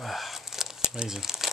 Ah, amazing.